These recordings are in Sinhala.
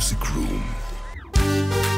Music Room.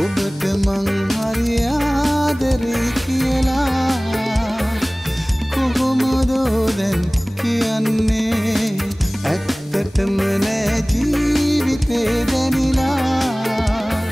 ඔබට මං හරියාදරේ කියලා. කොහොමදෝ දැන් කියන්නේ? ඇත්තටම නෑ ජීවිතේ දැනිලා.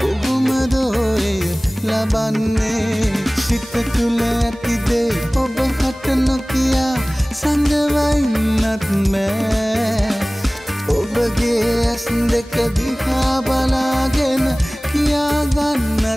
කොහොමදෝ එය ලබන්නේ? සිත තුළ ඇතිදේ ඔබ හට නොකියා සඳවයින්නත් මෑ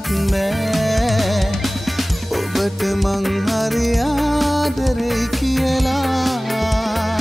කියාගන්නත් බෑ ඔබට මං හරි ආදරෙයි කියලා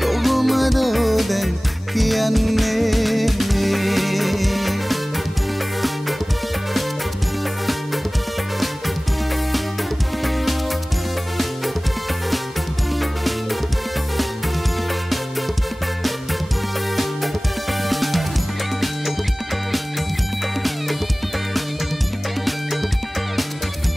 කොහොමදෝ දැන් කියන්නේ?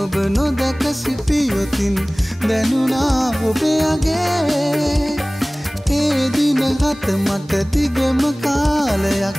ඔබ නොදැක සිටියොතින් දැනුනා ඔබයගේ ඒ දින හත මට දිගම කාලයක්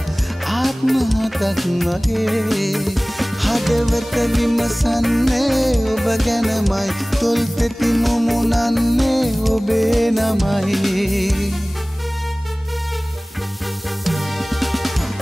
ආත්ම හතක් වගේ හදවත විමසන්නේ ඔබ ගැනමයි තොල් පෙති මුමුණන්නේ ඔබේ නමයි.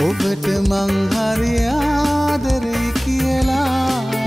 ඔබට මං හරි ආදරෙයි කියලා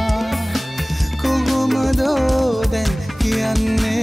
කොහොමදෝ දැන් කියන්නේ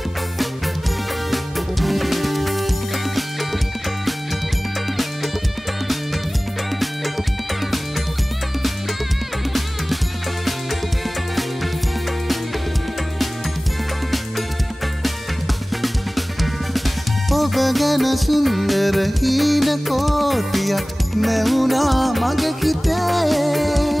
ඔබ ගැන සුන්දර හීන කෝටියක් නැවුණා මග හිතේ.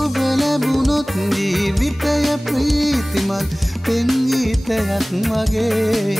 ඔබ ලැබුණොත් ජීවිතය ප්‍රීතිමත් පෙන්ගීතයක් මගේ.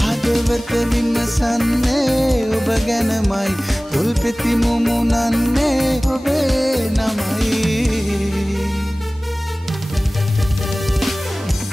හදවත විමසන්නේ ඔබ ගැනමයි තුල්පෙති මුමුණන්නේ ඔබේ නමයි.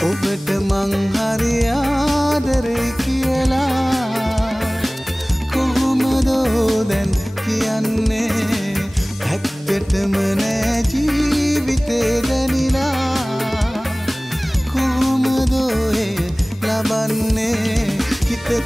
ඔබට මං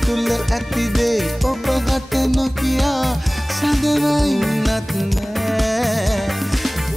තුළ ඇතිදේ ඔබ හට නොකියා සඳවයින්නත් නෑ.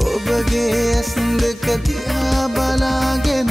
ඔබගේ ඇස් දෙක දිහා බලාගෙන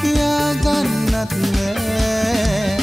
කියාගන්නත් නෑ.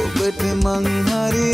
ඔබට මං හරි